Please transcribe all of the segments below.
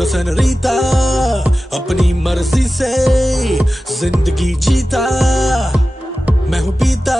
सुन लो सनरीता अपनी मर्ज़ी से ज़िंदगी जीता। मैं हूँ पीता,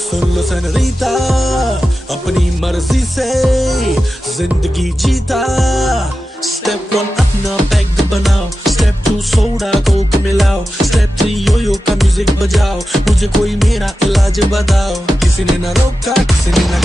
सुन लो सनरीता अपनी मर्ज़ी से ज़िंदगी जीता। स्टेप वन अपना पैग बनाओ स्टेप टू सोडा कोक मिलाओ स्टेप थ्री यो का म्यूज़िक बजाओ। मुझे कोई मेरा इलाज बताओ। किसी ने ना रोका, किसी ने ना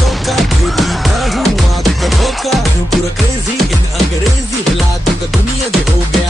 हूँ का धोखा पूरा क्रेजी इन अंग्रेज़ी हिला दूँगा दुनिया के हो गया।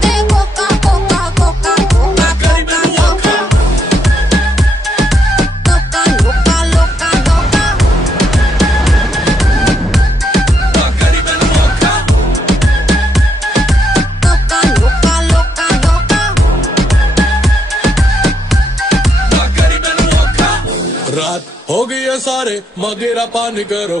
सारे मगेरा पानी करो।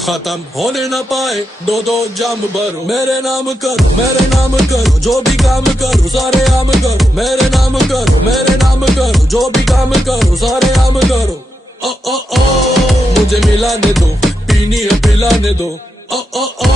खत्म होने ना पाए, दो दो जम भरो। मेरे नाम करो, मेरे नाम करो, जो भी काम करो, सारे आम करो। मेरे नाम करो, मेरे नाम करो, जो भी काम करो, सारे आम करो। ओ ओ ओ, मुझे मिलाने दो, पीनी है पिलाने दो। ओ ओ ओ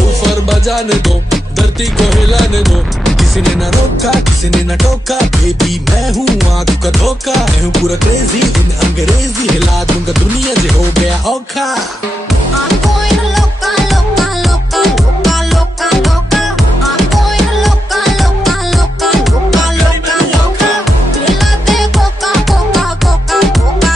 ऊपर बजाने दो, धरती को हिलाने दो। किसी ने ना रोका, किसी ने ना टोका बेबी मैं हूँ आग का धोखा, मैं हूँ पूरा क्रेजी इन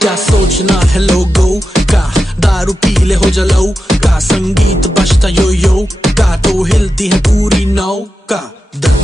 क्या सोचना है लोगो का दारू पी ले हो जलाओ का संगीत बजता यो यो का तो हिलती है पूरी नौ का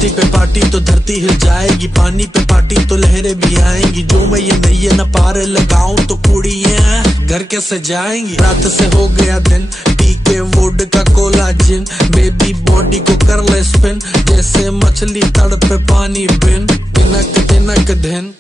धरती पे पार्टी तो धरती हिल जाएगी, पानी पे पार्टी तो लहरें भी आएँगी। जो मैं ये नैये न पार लगाऊँ तो कुड़ियाँ घर के सजाएँगी रात से हो गया दिन पी के वोड का कोला जिन बेबी बॉडी को कर ले स्पिन जैसे मछली तड़ पे पानी बिन। तिनक तिनक दिन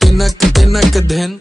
तिनक तिनक दिन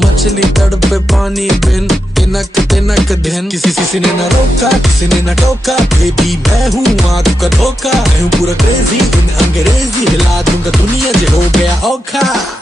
मछली तड़पे पानी बिन तिनक तिनक दिन। किसी किसी ने न रोका, किसी ने न टोका। बेबी मैं हूँ आग का धोखा। मैं हूँ पूरा क्रेजी इन अंग्रेज़ी। हिला दूँगा दुनिया जो हो गया औखा।